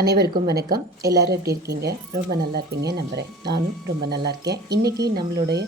அனைவருக்கும் வணக்கம். எல்லாரும் எப்படி இருக்கீங்க? ரொம்ப நல்லா இருப்பீங்க நம்புகிறேன் நானும் ரொம்ப நல்லா இருக்கேன். இன்றைக்கி நம்மளுடைய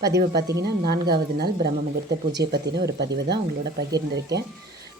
பதிவு பார்த்திங்கன்னா நான்காவது நாள் பிரம்ம முகூர்த்த பூஜையை பற்றின ஒரு பதிவு தான். உங்களோட பகிர்ந்திருக்கேன்.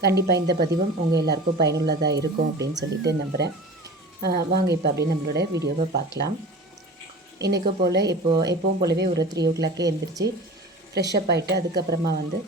கண்டிப்பாக இந்த பதிவும் உங்கள் எல்லாருக்கும் பயனுள்ளதாக இருக்கும் அப்படின்னு சொல்லிட்டு நம்புகிறேன் வாங்க இப்போ அப்படியே நம்மளோட வீடியோவை பார்க்கலாம். இன்றைக்கு போல் இப்போது எப்போவும் போலவே ஒரு த்ரீ ஓ கிளாக்கே எழுந்திரிச்சு ஃப்ரெஷ்ஷப் ஆகிட்டு அதுக்கப்புறமா வந்து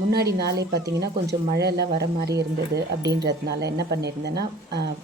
முன்னாடி நாளே பார்த்தீங்கன்னா கொஞ்சம் மழையெல்லாம் வர மாதிரி இருந்தது அப்படின்றதுனால என்ன பண்ணியிருந்தேன்னா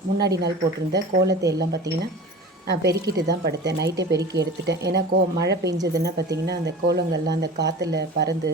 முன்னாடி நாள் போட்டிருந்த கோலத்தை எல்லாம் பார்த்தீங்கன்னா நான் பெருக்கிட்டு தான் படுத்தேன். நைட்டே பெருக்கி எடுத்துட்டேன். ஏன்னா கோ மழை பெஞ்சதுன்னா பார்த்தீங்கன்னா அந்த கோலங்கள்லாம் அந்த காற்றுல பறந்து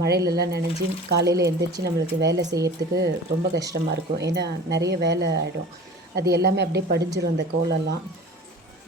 மழையிலெல்லாம் மழையிலலாம் நனைஞ்சு காலையில் எழுந்திரிச்சு நம்மளுக்கு வேலை செய்யறதுக்கு ரொம்ப கஷ்டமாக இருக்கும். ஏன்னா நிறைய வேலை ஆகிடும் அது எல்லாமே அப்படியே படிஞ்சிடும் அந்த கோலம்லாம்.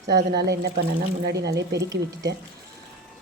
ஸோ அதனால் என்ன பண்ணேன்னா முன்னாடி நாளே பெருக்கி விட்டுட்டேன்.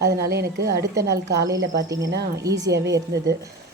அதனால் எனக்கு அடுத்த நாள் காலையில் பார்த்தீங்கன்னா ஈஸியாகவே இருந்தது.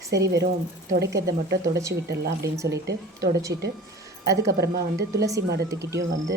சரி வெறும் துடைக்கிறத மட்டும் தொடச்சி விட்டுடலாம் அப்படின்னு சொல்லிட்டு தொடச்சிட்டு அதுக்கப்புறமா வந்து துளசி மாடத்துக்கிட்டேயும் வந்து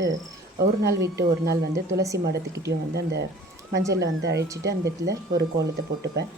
ஒரு நாள் விட்டு ஒரு நாள் வந்து துளசி மாடத்துக்கிட்டேயும் வந்து அந்த மஞ்சளில் வந்து அழிச்சிட்டு அந்த இடத்துல ஒரு கோலத்தை போட்டுப்பேன்.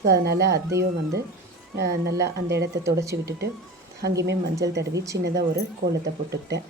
ஸோ அதனால் அதையும் வந்து நல்லா அந்த இடத்த தொடச்சி விட்டுட்டு அங்கேயுமே மஞ்சள் தடவி சின்னதாக ஒரு கோலத்தை போட்டுக்கிட்டேன்.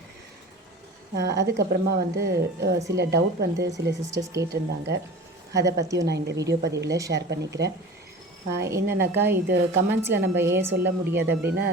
அதுக்கப்புறமா வந்து சில டவுட் வந்து சில சிஸ்டர்ஸ் கேட்டிருந்தாங்க. அதை பற்றியும் நான் இந்த வீடியோ பதிவில் ஷேர் பண்ணிக்கிறேன். என்னென்னாக்கா என்னன்னாக்கா இது கமெண்ட்ஸில் நம்ம ஏன் சொல்ல முடியாது அப்படின்னா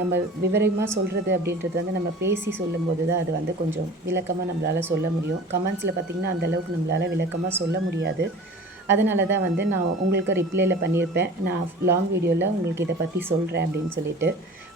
நம்ம விவரமாக சொல்கிறது அப்படின்றது வந்து நம்ம பேசி சொல்லும்போது தான் அது வந்து கொஞ்சம் விளக்கமாக நம்மளால் சொல்ல முடியும். கமெண்ட்ஸில் பார்த்திங்கன்னா அந்த அளவுக்கு நம்மளால் விளக்கமாக சொல்ல முடியாது. அதனால தான் வந்து நான் உங்களுக்கு ரிப்ளைல பண்ணியிருப்பேன். நான் லாங் வீடியோவில் உங்களுக்கு இதை பற்றி சொல்கிறேன் அப்படின்னு சொல்லிட்டு.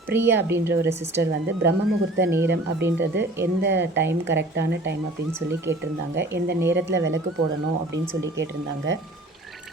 பிரியா அப்படின்ற ஒரு சிஸ்டர் வந்து பிரம்ம முகூர்த்த நேரம் அப்படின்றது எந்த டைம் கரெக்டான டைம் அப்படின்னு சொல்லி கேட்டிருந்தாங்க. எந்த நேரத்தில் விளக்கு போடணும் அப்படின்னு சொல்லி கேட்டிருந்தாங்க.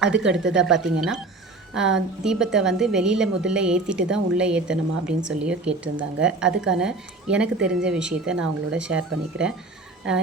அதுக்கு அடுத்ததாக பார்த்தீங்கன்னா தீபத்தை வந்து வெளியில் முதல்ல ஏற்றிட்டு தான் உள்ளே ஏற்றணுமா அப்படின்னு சொல்லியும் கேட்டிருந்தாங்க. அதுக்கான எனக்கு தெரிஞ்ச விஷயத்த நான் அவங்களோட ஷேர் பண்ணிக்கிறேன்.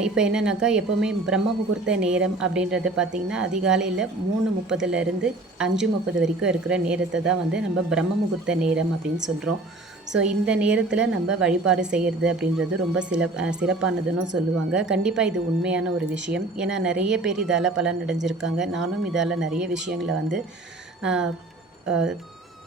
இப்போ என்னன்னாக்கா எப்போவுமே பிரம்ம முகூர்த்த நேரம் அப்படின்றது பார்த்திங்கன்னா அதிகாலையில் மூணு முப்பதுலேருந்து அஞ்சு முப்பது வரைக்கும் இருக்கிற நேரத்தை தான் வந்து நம்ம பிரம்ம முகூர்த்த நேரம் அப்படின்னு சொல்கிறோம் ஸோ இந்த நேரத்தில் நம்ம வழிபாடு செய்கிறது அப்படின்றது ரொம்ப சில சிறப்பானதுன்னு சொல்லுவாங்க. கண்டிப்பாக இது உண்மையான ஒரு விஷயம். ஏன்னா நிறைய பேர் இதால் பலன் அடைஞ்சிருக்காங்க. நானும் இதால் நிறைய விஷயங்களை வந்து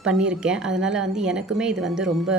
பண்ணியிருக்கேன். அதனால் வந்து எனக்குமே இது வந்து ரொம்ப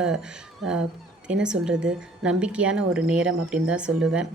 என்ன சொல்கிறது நம்பிக்கையான ஒரு நேரம் அப்படின்னு தான் சொல்லுவேன்.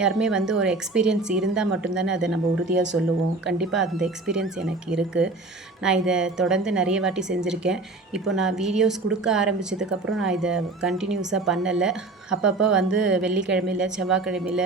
யாருமே வந்து ஒரு எக்ஸ்பீரியன்ஸ் இருந்தால் மட்டும்தானே அதை நம்ம உறுதியாக சொல்லுவோம். கண்டிப்பாக அந்த எக்ஸ்பீரியன்ஸ் எனக்கு இருக்குது நான் இதை தொடர்ந்து நிறைய வாட்டி செஞ்சுருக்கேன். இப்போ நான் வீடியோஸ் கொடுக்க ஆரம்பித்ததுக்கப்புறம் நான் இதை கண்டினியூஸாக பண்ணலை. அப்பப்போ வந்து வெள்ளிக்கிழமையில் செவ்வாய்க்கிழமையில்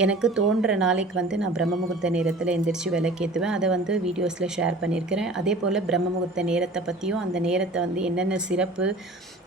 எனக்கு தோன்ற நாளைக்கு வந்து நான் பிரம்ம முகூர்த்த நேரத்தில் எந்திரிச்சு விளக்கேற்றுவேன் அதை வந்து வீடியோஸில் ஷேர் பண்ணியிருக்கிறேன் அதே போல் பிரம்ம முகூர்த்த நேரத்தை பற்றியும் அந்த நேரத்தை வந்து என்னென்ன சிறப்பு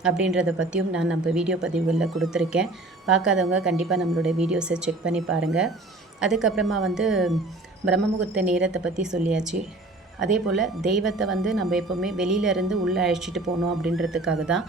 அப்படின்றத பற்றியும் நான் நம்ம வீடியோ பதிவுகளில் கொடுத்துருக்கேன். பார்க்காதவங்க கண்டிப்பாக நம்மளோட வீடியோஸை செக் பண்ணி பாருங்கள் அதுக்கப்புறமா வந்து பிரம்ம முகூர்த்த நேரத்தை பற்றி சொல்லியாச்சு. அதே போல் தெய்வத்தை வந்து நம்ம எப்போவுமே வெளியில இருந்து உள்ளே அழைச்சிட்டு போகணும் அப்படின்றதுக்காக தான்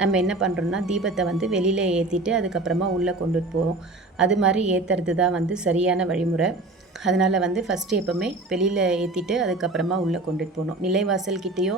நம்ம என்ன பண்ணுறோம்னா தீபத்தை வந்து வெளியில் ஏற்றிட்டு அதுக்கப்புறமா உள்ளே கொண்டுட்டு போகிறோம் அது மாதிரி ஏற்றுறது தான் வந்து சரியான வழிமுறை. அதனால் வந்து ஃபஸ்ட்டு எப்போவுமே வெளியில் ஏற்றிட்டு அதுக்கப்புறமா உள்ளே கொண்டுட்டு போகணும். நிலைவாசல்கிட்டேயோ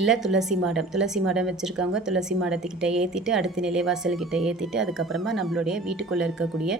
இல்லை துளசி மாடம். துளசி மாடம் வச்சுருக்கவங்க துளசி மாடத்துக்கிட்ட ஏற்றிட்டு அடுத்து நிலைவாசல்கிட்ட ஏற்றிட்டு அதுக்கப்புறமா நம்மளுடைய வீட்டுக்குள்ளே இருக்கக்கூடிய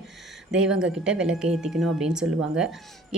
தெய்வங்கக்கிட்ட விளக்கு ஏற்றிக்கணும் அப்படின்னு சொல்லுவாங்க.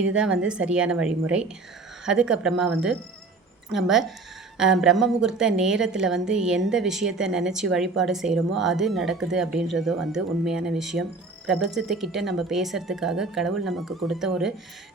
இதுதான் வந்து சரியான வழிமுறை. அதுக்கப்புறமா வந்து நம்ம பிரம்ம முகூர்த்த நேரத்தில் வந்து எந்த விஷயத்தை நினச்சி வழிபாடு செய்கிறோமோ அது நடக்குது அப்படின்றதும் வந்து உண்மையான விஷயம். பிரபஞ்சத்துக்கிட்ட நம்ம பேசுகிறதுக்காக கடவுள் நமக்கு கொடுத்த ஒரு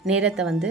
நேரத்தை வந்து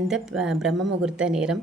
இந்த பிரம்ம முகூர்த்த நேரம்.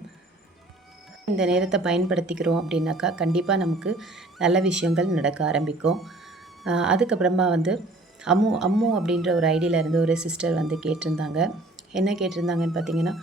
இந்த நேரத்தை பயன்படுத்திக்கிறோம் அப்படின்னாக்கா கண்டிப்பாக நமக்கு நல்ல விஷயங்கள் நடக்க ஆரம்பிக்கும். அதுக்கப்புறமா வந்து அம்மு அம்மு அப்படின்ற ஒரு ஐடியில் இருந்து ஒரு சிஸ்டர் வந்து கேட்டிருந்தாங்க. என்ன கேட்டிருந்தாங்கன்னு பார்த்தீங்கன்னா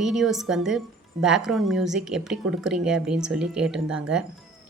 வீடியோஸ்க்கு வந்து பேக்ரவுண்ட் மியூசிக் எப்படி கொடுக்குறீங்க அப்படின்னு சொல்லி கேட்டிருந்தாங்க.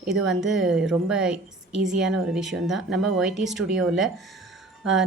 இது வந்து ரொம்ப ஈஸியான ஒரு விஷயந்தான் நம்ம ஒய்டி ஸ்டுடியோவில்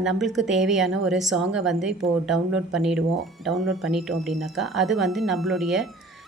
நம்மளுக்கு தேவையான ஒரு சாங்கை வந்து இப்போது டவுன்லோட் பண்ணிவிடுவோம் டவுன்லோட் பண்ணிட்டோம் அப்படின்னாக்கா அது வந்து நம்மளுடைய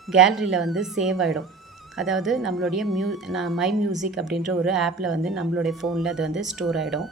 கேலரியில் வந்து சேவ் ஆகிடும் அதாவது நம்மளுடைய மியூ நான் மை மியூசிக் அப்படின்ற ஒரு ஆப்பில் வந்து நம்மளுடைய ஃபோனில் அது வந்து ஸ்டோர் ஆகிடும்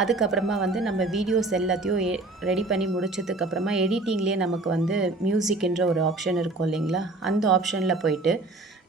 அதுக்கப்புறமா வந்து நம்ம வீடியோஸ் எல்லாத்தையும் ரெடி பண்ணி முடிச்சதுக்கப்புறமா எடிட்டிங்லேயே நமக்கு வந்து மியூசிக்ன்ற ஒரு ஆப்ஷன் இருக்கும் இல்லைங்களா? அந்த ஆப்ஷனில் போயிட்டு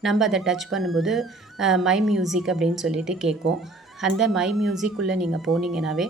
நம்ம அதை டச் பண்ணும்போது மை மியூசிக் அப்படின்னு சொல்லிட்டு கேட்கும். அந்த மை மியூசிக்குள்ளே நீங்கள் போனீங்கன்னாவே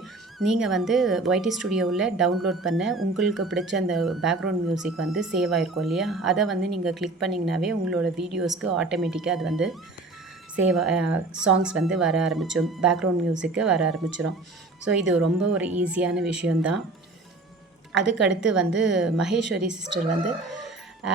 நீங்கள் வந்து ஒய்டி ஸ்டுடியோவில் டவுன்லோட் பண்ண உங்களுக்கு பிடிச்ச அந்த பேக்ரவுண்ட் மியூசிக் வந்து சேவ் ஆயிருக்கும் இல்லையா? அதை வந்து நீங்கள் கிளிக் பண்ணிங்கனாவே உங்களோட வீடியோஸ்க்கு ஆட்டோமேட்டிக்காக அது வந்து சேவ் சாங்ஸ் வந்து வர ஆரம்பிச்சிடும் பேக்ரவுண்ட் மியூசிக்கு வர ஆரம்பிச்சிடும் ஸோ இது ரொம்ப ஒரு ஈஸியான விஷயந்தான் அதுக்கடுத்து வந்து மகேஸ்வரி சிஸ்டர் வந்து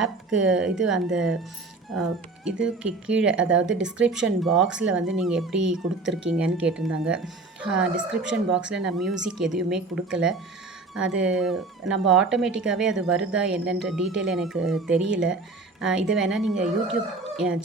ஆப்க்கு இது அந்த இதுக்கு கீழே அதாவது டிஸ்கிரிப்ஷன் பாக்ஸில் வந்து நீங்கள் எப்படி கொடுத்துருக்கீங்கன்னு கேட்டிருந்தாங்க. டிஸ்கிரிப்ஷன் பாக்ஸில் நான் மியூசிக் எதுவுமே கொடுக்கல. அது நம்ம ஆட்டோமேட்டிக்காகவே அது வருதா என்னன்ற டீட்டெயில் எனக்கு தெரியல. இது வேணால் நீங்கள் யூடியூப்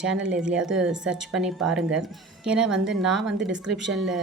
சேனல் எதுலையாவது சர்ச் பண்ணி பாருங்கள் ஏன்னா வந்து நான் வந்து டிஸ்கிரிப்ஷனில்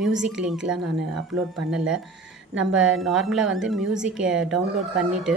மியூசிக் லிங்க்லாம் நான் அப்லோட் பண்ணலை. நம்ம நார்மலாக வந்து மியூசிக்கை டவுன்லோட் பண்ணிவிட்டு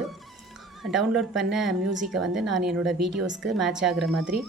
டவுன்லோட் பண்ண மியூசிக்கை வந்து நான் என்னோடய வீடியோஸ்க்கு மேட்ச் ஆகிற மாதிரி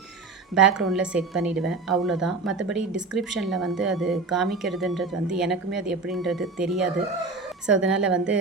பேக்ரவுண்டில் செட் பண்ணிவிடுவேன் அவ்வளோதான் மற்றபடி டிஸ்கிரிப்ஷனில் வந்து அது காமிக்கிறதுன்றது வந்து எனக்குமே அது எப்படின்றது தெரியாது. ஸோ அதனால் வந்து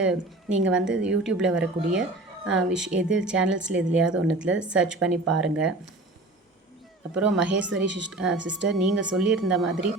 நீங்கள் வந்து யூடியூப்பில் வரக்கூடிய விஷ் எது சேனல்ஸில் எதுலையாவது ஒன்றுத்தில் சர்ச் பண்ணி பாருங்கள் அப்புறம் மகேஸ்வரி சிஸ்டர் நீங்கள் சொல்லியிருந்த மாதிரி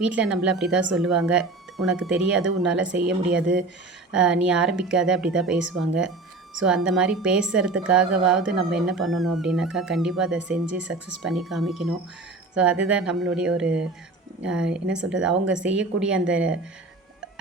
வீட்டில் நம்மள அப்படி தான் சொல்லுவாங்க. உனக்கு தெரியாது உன்னால் செய்ய முடியாது. நீ ஆரம்பிக்காத அப்படி தான் பேசுவாங்க. ஸோ அந்த மாதிரி பேசுகிறதுக்காகவாவது நம்ம என்ன பண்ணணும் அப்படின்னாக்கா கண்டிப்பாக அதை செஞ்சு சக்ஸஸ் பண்ணி காமிக்கணும். ஸோ அதுதான் நம்மளுடைய ஒரு என்ன சொல்கிறது அவங்க செய்யக்கூடிய அந்த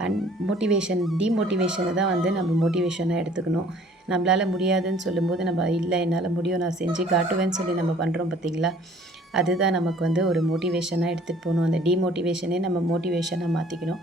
அண்ட் மோட்டிவேஷன் டிமோட்டிவேஷனை தான் வந்து நம்ம மோட்டிவேஷனாக எடுத்துக்கணும். நம்மளால் முடியாதுன்னு சொல்லும்போது நம்ம இல்லை என்னால் முடியும் நான் செஞ்சு காட்டுவேன்னு சொல்லி நம்ம பண்ணுறோம் பார்த்திங்களா அதுதான் நமக்கு வந்து ஒரு மோட்டிவேஷனாக எடுத்துகிட்டு போகணும். அந்த டிமோட்டிவேஷனே நம்ம மோட்டிவேஷனாக மாற்றிக்கணும்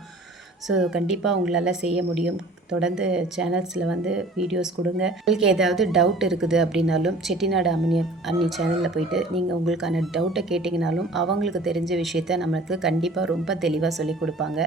ஸோ கண்டிப்பாக உங்களால் செய்ய முடியும். தொடர்ந்து சேனல்ஸில் வந்து வீடியோஸ் கொடுங்க. உங்களுக்கு ஏதாவது டவுட் இருக்குது அப்படின்னாலும் செட்டிநாடு அம்மனி அன்னி சேனலில் போயிட்டு நீங்கள் உங்களுக்கான டவுட்டை கேட்டிங்கனாலும் அவங்களுக்கு தெரிஞ்ச விஷயத்த நம்மளுக்கு கண்டிப்பாக ரொம்ப தெளிவாக சொல்லி கொடுப்பாங்க.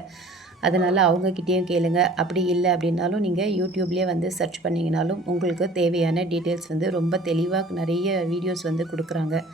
அதனால் அவங்கக்கிட்டேயும் கேளுங்க. அப்படி இல்லை அப்படின்னாலும் நீங்கள் யூடியூப்லேயே வந்து சர்ச் பண்ணிங்கனாலும் உங்களுக்கு தேவையான டீட்டெயில்ஸ் வந்து ரொம்ப தெளிவாக நிறைய வீடியோஸ் வந்து கொடுக்குறாங்க.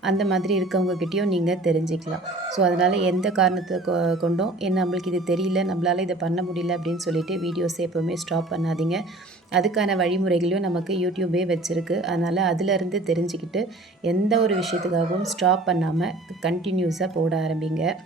அந்த மாதிரி இருக்கவங்கக்கிட்டேயும் நீங்கள் தெரிஞ்சுக்கலாம். ஸோ அதனால் எந்த காரணத்தை கொ- கொண்டும் என்ன நம்மளுக்கு இது தெரியல நம்மளால் இதை பண்ண முடியல அப்படின்னு சொல்லிட்டு வீடியோஸை எப்போவுமே ஸ்டாப் பண்ணாதீங்க. அதுக்கான வழிமுறைகளையும் நமக்கு யூடியூபே வச்சுருக்கு. அதனால் அதிலிருந்து தெரிஞ்சுக்கிட்டு எந்த ஒரு விஷயத்துக்காகவும் ஸ்டாப் பண்ணாமல் கண்டினியூஸாக போட ஆரம்பிங்க.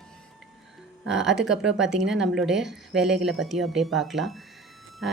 அதுக்கப்புறம் பார்த்திங்கன்னா நம்மளுடைய வேலைகளை பற்றியும் அப்படியே பார்க்கலாம்.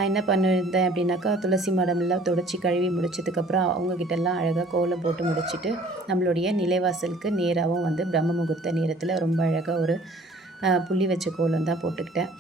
என்ன பண்ணியிருந்தேன் அப்படின்னாக்கா துளசி மடமெல்லாம் தொடச்சி கழுவி முடிச்சதுக்கப்புறம் அவங்கக்கிட்டலாம் அழகாக கோலம் போட்டு முடிச்சுட்டு நம்மளுடைய நிலைவாசலுக்கு நேராகவும் வந்து பிரம்ம முகூர்த்த நேரத்தில் ரொம்ப அழகாக ஒரு புள்ளி வச்ச கோலம் தான் போட்டுக்கிட்டேன்.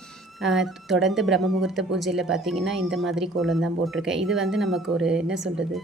தொடர்ந்து பிரம்ம முகூர்த்த பூஜையில் பார்த்திங்கன்னா இந்த மாதிரி கோலம் தான் போட்டிருக்கேன். இது வந்து நமக்கு ஒரு என்ன சொல்கிறது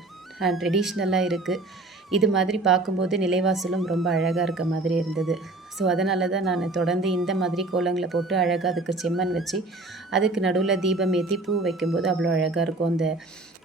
ட்ரெடிஷ்னலாக இருக்குது இது மாதிரி பார்க்கும்போது நிலைவாசலும் ரொம்ப அழகாக இருக்க மாதிரி இருந்தது. ஸோ அதனால தான் நான் தொடர்ந்து இந்த மாதிரி கோலங்களை போட்டு அழகாக அதுக்கு செம்மண் வச்சு அதுக்கு நடுவில் தீபம் ஏற்றி பூ வைக்கும்போது அவ்வளோ அழகாக இருக்கும். அந்த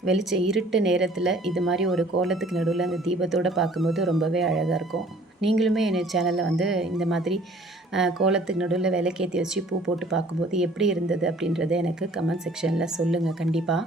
வெளிச்ச இருட்டு நேரத்தில் இது மாதிரி ஒரு கோலத்துக்கு நடுவில் அந்த தீபத்தோடு பார்க்கும்போது ரொம்பவே அழகாக இருக்கும். நீங்களுமே என் சேனலில் வந்து இந்த மாதிரி கோலத்துக்கு நடுவில் விளக்கேற்றி வச்சு பூ போட்டு பார்க்கும்போது எப்படி இருந்தது அப்படின்றத எனக்கு கமெண்ட் செக்ஷனில் சொல்லுங்கள் கண்டிப்பாக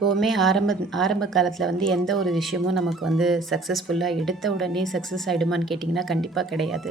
எப்போவுமே ஆரம்ப ஆரம்ப காலத்தில் வந்து எந்த ஒரு விஷயமும் நமக்கு வந்து சக்ஸஸ்ஃபுல்லாக எடுத்த உடனே சக்ஸஸ் ஆகிடுமான்னு கேட்டிங்கன்னா கண்டிப்பாக கிடையாது.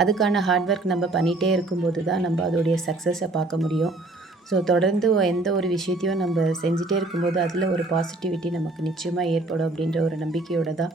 அதுக்கான ஹார்ட் ஒர்க் நம்ம பண்ணிகிட்டே இருக்கும்போது தான் நம்ம அதோடைய சக்ஸஸை பார்க்க முடியும். ஸோ தொடர்ந்து எந்த ஒரு விஷயத்தையும் நம்ம செஞ்சுட்டே இருக்கும்போது அதில் ஒரு பாசிட்டிவிட்டி நமக்கு நிச்சயமாக ஏற்படும் அப்படின்ற ஒரு நம்பிக்கையோடு தான்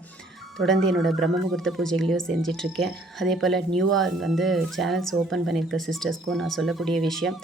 தொடர்ந்து என்னோடய பிரம்ம முகூர்த்த பூஜைகளையும் செஞ்சிட்ருக்கேன். அதே போல் நியூவாக வந்து சேனல்ஸ் ஓப்பன் பண்ணியிருக்க சிஸ்டர்ஸ்க்கும் நான் சொல்லக்கூடிய விஷயம்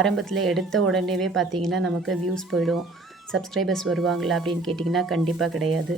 ஆரம்பத்தில் எடுத்த உடனேவே பார்த்தீங்கன்னா நமக்கு வியூஸ் போயிடும். சப்ஸ்கிரைபர்ஸ் வருவாங்களா அப்படின்னு கேட்டிங்கன்னா கண்டிப்பாக கிடையாது.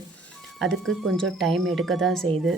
அதுக்கு கொஞ்சம் டைம் எடுக்க தான் செய்யுது.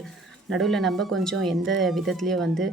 நடுவில் நம்ம கொஞ்சம் எந்த விதத்துலேயும் வந்து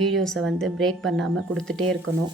வீடியோஸை வந்து பிரேக் பண்ணாமல் கொடுத்துட்டே இருக்கணும்.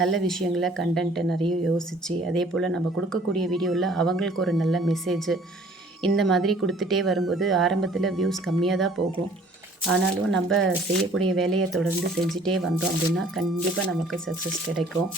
நல்ல விஷயங்களை கண்டென்ட்டை நிறைய யோசித்து அதே போல் நம்ம கொடுக்கக்கூடிய வீடியோவில் அவங்களுக்கு ஒரு நல்ல மெசேஜ் இந்த மாதிரி கொடுத்துட்டே வரும்போது ஆரம்பத்தில் வியூஸ் கம்மியாக தான் போகும். ஆனாலும் நம்ம செய்யக்கூடிய வேலையை தொடர்ந்து செஞ்சுட்டே வந்தோம் அப்படின்னா கண்டிப்பாக நமக்கு சக்ஸஸ் கிடைக்கும்.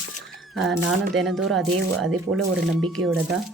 நானும் தினந்தோறும் அதே அதே போல் ஒரு நம்பிக்கையோடு தான்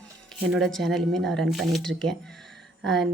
என்னோடய சேனலுமே நான் ரன் பண்ணிகிட்ருக்கேன்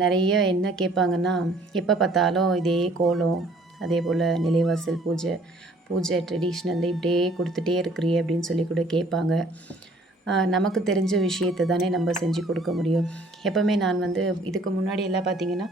நிறைய என்ன கேட்பாங்கன்னா எப்போ பார்த்தாலும் இதே கோலம் அதே போல் நிலைவாசல் பூஜை பூஜை ட்ரெடிஷ்னல் இப்படியே கொடுத்துட்டே இருக்கிறியே அப்படின்னு சொல்லி கூட கேட்பாங்க. நமக்கு தெரிஞ்ச விஷயத்தை தானே நம்ம செஞ்சு கொடுக்க முடியும். எப்போவுமே நான் வந்து இதுக்கு முன்னாடி எல்லாம் பார்த்திங்கன்னா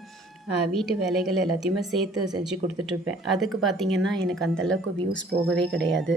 வீட்டு வேலைகள் எல்லாத்தையுமே சேர்த்து செஞ்சு கொடுத்துட்ருப்பேன் அதுக்கு பார்த்தீங்கன்னா எனக்கு அந்தளவுக்கு வியூஸ் போகவே கிடையாது.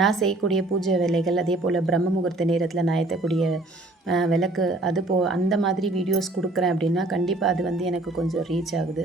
நான் செய்யக்கூடிய பூஜை வேலைகள் அதே போல் பிரம்ம முகூர்த்த நேரத்தில் நான் ஏற்றக்கூடிய விளக்கு அது போ அந்த மாதிரி வீடியோஸ் கொடுக்குறேன் அப்படின்னா கண்டிப்பாக அது வந்து எனக்கு கொஞ்சம் ரீச் ஆகுது.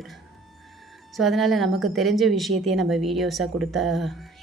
ஸோ அதனால் நமக்கு தெரிஞ்ச விஷயத்தையே நம்ம வீடியோஸாக கொடுத்தா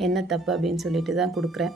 என்ன தப்பு அப்படின்னு சொல்லிட்டு தான் கொடுக்குறேன்.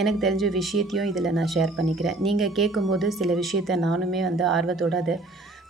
எனக்கு தெரிஞ்ச விஷயத்தையும் இதில் நான் ஷேர் பண்ணிக்கிறேன். நீங்கள் கேட்கும்போது சில விஷயத்த நானுமே வந்து ஆர்வத்தோடு அதை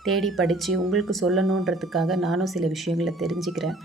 தேடி படித்து உங்களுக்கு சொல்லணுன்றதுக்காக நானும் சில விஷயங்களை தெரிஞ்சுக்கிறேன்.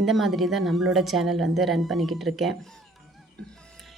இந்த மாதிரி தான் நம்மளோட சேனல் வந்து ரன் பண்ணிக்கிட்டு இருக்கேன்.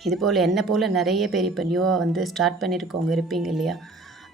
இதுபோல் என்னை போல் நிறைய பேர் இப்போ நியூவாக வந்து ஸ்டார்ட் பண்ணியிருக்கவங்க இருப்பீங்க இல்லையா?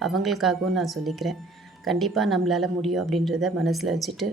அவங்களுக்காகவும் நான் சொல்லிக்கிறேன். கண்டிப்பாக நம்மளால் முடியும் அப்படின்றத மனசில் வச்சுட்டு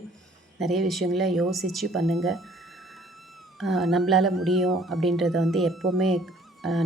நிறைய விஷயங்களை யோசித்து பண்ணுங்கள் நம்மளால் முடியும் அப்படின்றத வந்து எப்போவுமே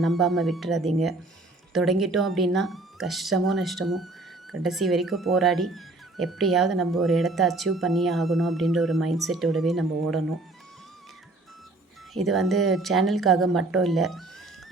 நம்பாமல் விட்டுறாதீங்க. தொடங்கிட்டோம் அப்படின்னா கஷ்டமோ நஷ்டமோ கடைசி வரைக்கும் போராடி எப்படியாவது நம்ம ஒரு இடத்த அச்சீவ் பண்ணியே ஆகணும் அப்படின்ற ஒரு மைண்ட் செட்டோடவே நம்ம ஓடணும். இது வந்து சேனலுக்காக மட்டும் இல்லை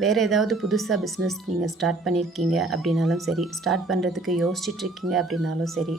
வேறு ஏதாவது புதுசாக பிஸ்னஸ் நீங்கள் ஸ்டார்ட் பண்ணியிருக்கீங்க அப்படின்னாலும் சரி ஸ்டார்ட் பண்ணுறதுக்கு யோசிச்சிட்ருக்கீங்க அப்படின்னாலும் சரி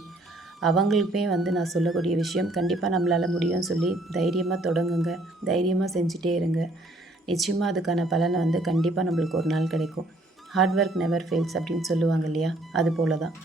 அவங்களுக்குமே வந்து நான் சொல்லக்கூடிய விஷயம் கண்டிப்பாக நம்மளால் முடியும்னு சொல்லி தைரியமாக தொடங்குங்க. தைரியமாக செஞ்சுட்டே இருங்க. நிச்சயமாக அதுக்கான பலனை வந்து கண்டிப்பாக நம்மளுக்கு ஒரு நாள் கிடைக்கும். ஹார்ட் ஒர்க் நெவர் ஃபெயில்ஸ் அப்படின்னு சொல்லுவாங்க இல்லையா? அது போல தான்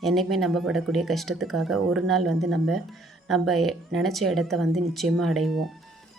என்றைக்குமே நம்பப்படக்கூடிய கஷ்டத்துக்காக ஒரு நாள் வந்து நம்ம நம்ம நினச்ச இடத்த வந்து நிச்சயமாக அடைவோம்.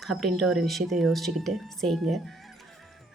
அப்படின்ற ஒரு விஷயத்தை யோசிச்சுக்கிட்டு செய்யுங்க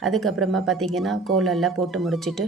அதுக்கப்புறமா பார்த்திங்கன்னா கோலெல்லாம் போட்டு முடிச்சுட்டு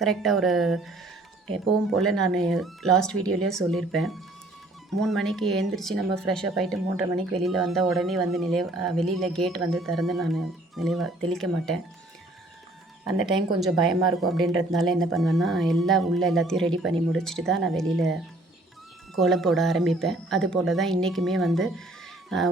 கரெக்டாக ஒரு எப்பவும் போல் நான் லாஸ்ட் வீடியோலேயே சொல்லியிருப்பேன். மூணு மணிக்கு எழுந்திரிச்சு நம்ம ஃப்ரெஷ்ஷப் ஆகிட்டு மூன்றரை மணிக்கு வெளியில் வந்தால் உடனே வந்து நிலை வெளியில் கேட் வந்து திறந்து நான் நிலைவா தெளிக்க மாட்டேன். அந்த டைம் கொஞ்சம் பயமாக இருக்கும் அப்படின்றதுனால என்ன பண்ணுவேன்னா எல்லா உள்ளே எல்லாத்தையும் ரெடி பண்ணி முடிச்சுட்டு தான் நான் வெளியில் கோலம் போட ஆரம்பிப்பேன். அது போல் தான் இன்றைக்குமே வந்து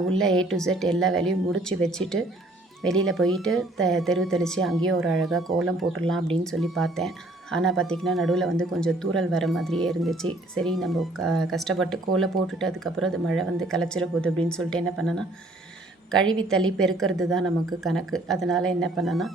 உள்ளே ஏ டு செட் எல்லா வேலையும் முடித்து வச்சுட்டு வெளியில் போயிட்டு த தெரு தெளித்து அங்கேயே ஒரு அழகாக கோலம் போட்டுடலாம் அப்படின்னு சொல்லி பார்த்தேன். ஆனால் பார்த்திங்கன்னா நடுவில் வந்து கொஞ்சம் தூரல் வர மாதிரியே இருந்துச்சு. சரி நம்ம க கஷ்டப்பட்டு கோலம் போட்டுட்டு அதுக்கப்புறம் அது மழை வந்து கலைச்சிட போகுது அப்படின்னு சொல்லிட்டு என்ன பண்ணேன்னா கழுவி தள்ளி பெருக்கிறது தான் நமக்கு கணக்கு. அதனால் என்ன பண்ணேன்னா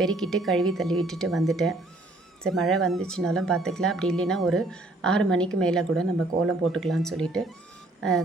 பெருக்கிட்டு கழுவி தள்ளி விட்டுட்டு வந்துட்டேன். சரி மழை வந்துச்சுனாலும் பார்த்துக்கலாம் அப்படி இல்லைன்னா ஒரு ஆறு மணிக்கு மேலே கூட நம்ம கோலம் போட்டுக்கலாம்னு சொல்லிட்டு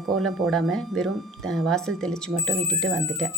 கோலம் போடாமல் வெறும் வாசல் தெளித்து மட்டும் விட்டுட்டு வந்துட்டேன்.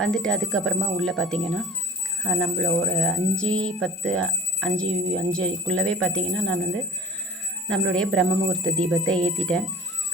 வந்துட்டு அதுக்கப்புறமா உள்ளே பார்த்திங்கன்னா நம்மள ஒரு அஞ்சு பத்து அஞ்சு அஞ்சுக்குள்ளவே பார்த்திங்கன்னா நான் வந்து நம்மளுடைய பிரம்ம முகூர்த்த தீபத்தை ஏற்றிட்டேன்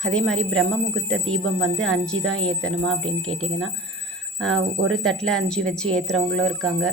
அதே மாதிரி பிரம்ம முகூர்த்த தீபம் வந்து அஞ்சு தான் ஏற்றணுமா அப்படின்னு கேட்டிங்கன்னா ஒரு தட்டில் அஞ்சு வச்சு ஏற்றுறவங்களும் இருக்காங்க.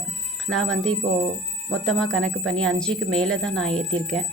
நான் வந்து இப்போது மொத்தமாக கணக்கு பண்ணி அஞ்சுக்கு மேலே தான் நான் ஏற்றிருக்கேன்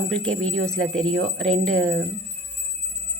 உங்களுக்கே வீடியோஸில் தெரியும். ரெண்டு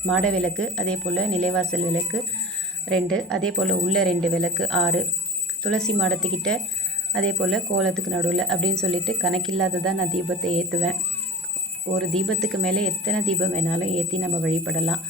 மாட விளக்கு அதே போல் நிலைவாசல் விளக்கு ரெண்டு அதே போல் உள்ள ரெண்டு விளக்கு ஆறு. துளசி மாடத்துக்கிட்ட அதே போல் கோலத்துக்கு நடுவில் அப்படின்னு சொல்லிட்டு கணக்கில்லாததான் நான் தீபத்தை ஏற்றுவேன் ஒரு தீபத்துக்கு மேலே எத்தனை தீபம் வேணாலும் ஏற்றி நம்ம வழிபடலாம்.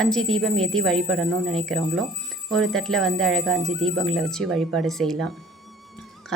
அஞ்சு தீபம் ஏற்றி வழிபடணும்னு நினைக்கிறவங்களும் ஒரு தட்டில் வந்து அழகாக அஞ்சு தீபங்களை வச்சு வழிபாடு செய்யலாம்.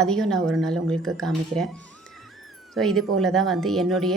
அதையும் நான் ஒரு நாள் உங்களுக்கு காமிக்கிறேன். ஸோ இது போல் தான் வந்து என்னுடைய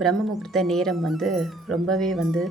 பிரம்ம முகூர்த்த நேரம் வந்து ரொம்பவே வந்து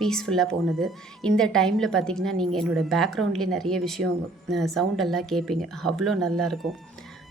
பீஸ்ஃபுல்லாக போனது. இந்த டைமில் பார்த்திங்கன்னா நீங்கள் என்னோடய பேக்ரவுண்ட்லேயே நிறைய விஷயம் சவுண்டெல்லாம் கேட்பீங்க அவ்வளோ நல்லாயிருக்கும்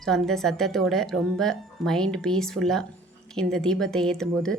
ஸோ அந்த சத்தத்தோட ரொம்ப மைண்ட் பீஸ்ஃபுல்லாக இந்த தீபத்தை ஏற்றும் போது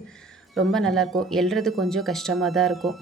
ரொம்ப நல்லாயிருக்கும் எழுறது கொஞ்சம் கஷ்டமாக தான் இருக்கும்.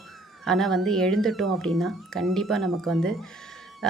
ஆனால் வந்து எழுந்துட்டோம் அப்படின்னா கண்டிப்பாக நமக்கு வந்து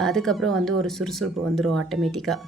அதுக்கப்புறம் வந்து ஒரு சுறுசுறுப்பு வந்துடும் ஆட்டோமேட்டிக்காக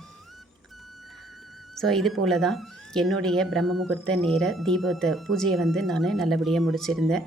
ஸோ இது போல் தான் என்னுடைய பிரம்ம முகூர்த்த நேர தீபத்தை பூஜையை வந்து நான் நல்லபடியாக முடிச்சிருந்தேன்.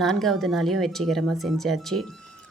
நான்காவது நாளையும் வெற்றிகரமாக செஞ்சாச்சு.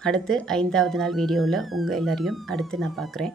அடுத்து ஐந்தாவது நாள் வீடியோவில் உங்கள் எல்லோரையும் அடுத்து நான் பார்க்குறேன்.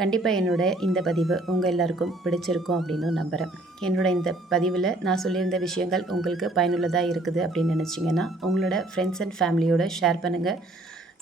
கண்டிப்பாக என்னோட இந்த பதிவு உங்கள் எல்லாருக்கும் பிடிச்சிருக்கும் அப்படின்னு நம்புகிறேன் என்னோட இந்த பதிவில் நான் சொல்லியிருந்த விஷயங்கள் உங்களுக்கு பயனுள்ளதாக இருக்குது அப்படின்னு நினச்சிங்கன்னா உங்களோட ஃப்ரெண்ட்ஸ் அண்ட் ஃபேமிலியோட ஷேர் பண்ணுங்கள்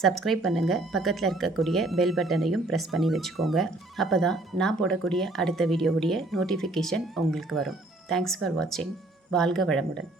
சப்ஸ்கிரைப் பண்ணுங்கள் பக்கத்தில் இருக்கக்கூடிய பெல் பட்டனையும் ப்ரெஸ் பண்ணி வச்சுக்கோங்க. அப்போ தான் நான் போடக்கூடிய அடுத்த வீடியோவுடைய நோட்டிஃபிகேஷன் உங்களுக்கு வரும். தேங்க்ஸ் ஃபார் வாட்சிங் வாழ்க வளமுடன்.